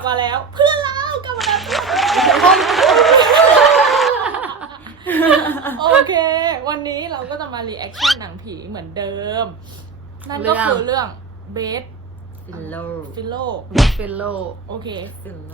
กลับมาแล้ว เพื่อนเรากลับมาแล้วโอเค วันนี้เราก็จะมารีแอคชั่นหนังผีเหมือนเดิม นั่นก็คือเรื่องเบสฟิลโลฟิโลเบสฟิลโลโอเคฟิลโล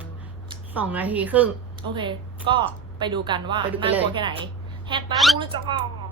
สองนาทีครึ่ง โอเค ก็ไปดูกันว่าไปดูกันน่าเลยกลัวแค่ไหน แฮกตาดูเลยจ้า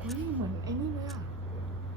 เฮ้ยเหมือนไอ้นี่เลยอะ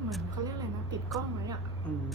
เหมือนเขาเรียกอะไรนะ ปิดกล้องไว้อะ อืม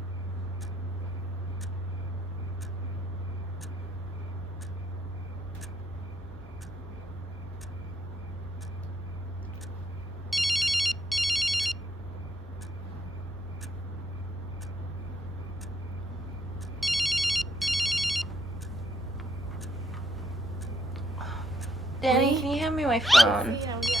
Danny, can you hand me my phone? นี่แล้วเนี่ย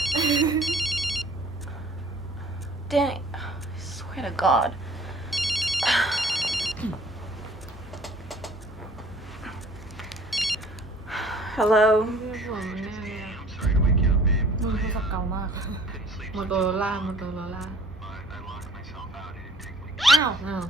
Danny, I swear to God. Hello. ไม่ใช่ผมแน่เลยอะมึงโทรศัพท์เก่ามากโมโตโรล่าโมโตโรล่าอ้าวอ้าว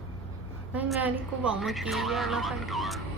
นั่นไงที่กูบอกเมื่อกี้อะแล้วใคร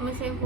ไม่ใช่ผ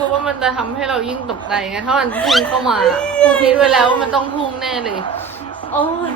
เพราะว่ามันจะทำให้เรายิ่งตกใจไงถ้ามันพุ่งเข้ามากูคิดไว้แล้วว่ามันต้องพุ่งแน่เลย โอ้ย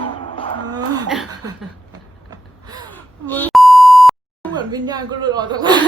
เหมือนวิญญาณกูหลุดออกจากร่าง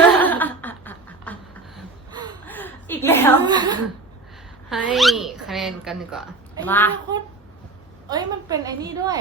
อีกแล้ว ให้คะแนนกันดีกว่า ไอ้เหี้ยโคตรเอ้ยมันเป็นไอ้นี่ด้วย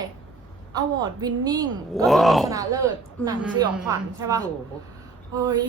award winning ก็คือชนะเลิศหนังสยองขวัญใช่ป่ะ โอ้โหเฮ้ย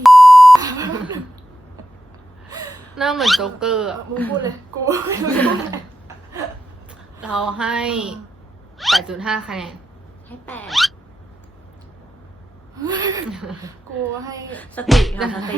หน้าเหมือนโจ๊กเกอร์อะมึงพูดเลย กูไม่รู้จะพูดอะไรเราให้8.5คะแนนให้แปดกูให้ สติค่ะสติ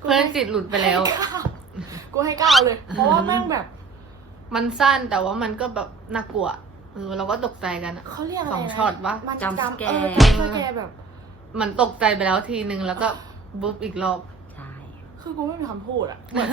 เพื่อนจิตหลุดไปแล้ว กูให้เก้าเลย เพราะว่าแม่งแบบ มันสั้นแต่ว่ามันก็แบบน่ากลัวเออเราก็ตกใจกันอะเขาเรียกอะไรสองนะช็อตปะมัน Jump จำ scare เออจำสแกร์แบบมันตกใจไปแล้วทีนึงแล้วก็บุ๊บอีกรอบใช่ คือกูไม่มีคำพูดอะเหมือน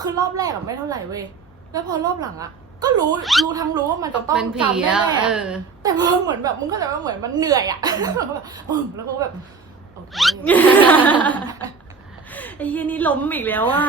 คือรอบแรกอะไม่เท่าไหร่เว้ย แล้วพอรอบหลังอะก็รู้รู้ทั้งรู้ว่ามันจะต้องเป็นผีจำแน่อะๆเออะอ แต่พอเหมือนแบบมึงก็แต่ว่าเหมือนมันเหนื่อยอะแล้วก็แบบอืมแล้วก็แบบโอเคไอ้เฮียนี่ล้มอีกแล้วอะ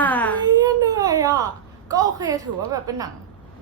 เหี้ยเหนื่อยอะก็โอเคถือว่าแบบเป็นหนัง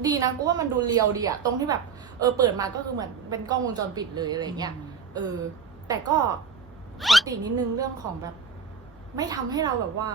ดีนะกูว่ามันดูเรียวดีอะตรงที่แบบเออเปิดมาก็คือเหมือนเป็นกล้องวงจรปิดเลยอะไรเงี้ย เออ แต่ก็ขอตินิดนึงเรื่องของแบบ ไม่ทำให้เราแบบว่า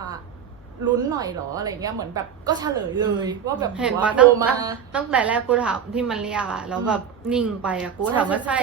ลุ้นหน่อยเหรออะไรเงี้ยเหมือนแบบก็เฉลยเลยว่าแบบเห็นหัวปะโผตั้งล่มาตั้งตั้งแต่แรกกูถามที่มันเรียกอะแล้วแบบนิ่งไปอะกูถามว่าใช่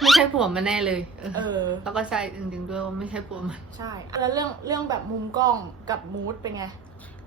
ไม่ใช่ผัวมันแน่เลยเออเออ แล้วก็ใช่จริงๆด้วยว่าไม่ใช่ผัวมัน ใช่ แล้วเรื่องเรื่องแบบมุมกล้องกับมูดเป็นไง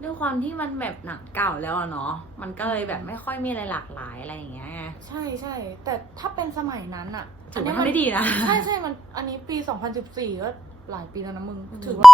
ด้วยความที่มันแบบหนังเก่าแล้วอะเนาะ มันก็เลยแบบไม่ค่อยมีอะไรหลากหลายอะไรอย่างเงี้ยไงใช่ใช่ แต่ถ้าเป็นสมัยนั้นอะถือว่ามัทำได้ดีนะ ใช่ใช่มัน อันนี้ปี 2014 ก็หลายปีแล้วนะมึง ถือว่า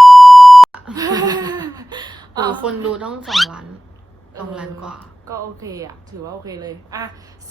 หรือคนดูต้องสองล้านสองล้านกว่า ก็โอเคอะ ถือว่าโอเคเลย อะ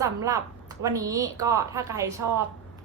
สำหรับวันนี้ก็ถ้าใครชอบ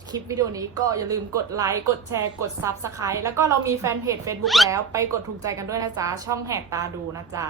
คลิปวิดีโอนี้ก็อย่าลืมกดไลค์ กดแชร์ กดซับสไครต์แล้วก็เรามีแฟนเพจ Facebook แล้ว ไปกดถูกใจกันด้วยนะจ๊ะ ช่องแหกตาดูนะจ๊ะ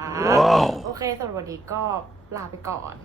โอเคสำหรับวันนี้ก็ลาไปก่อน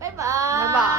บ๊ายบาย บ๊ายบา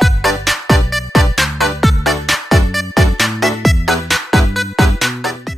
ย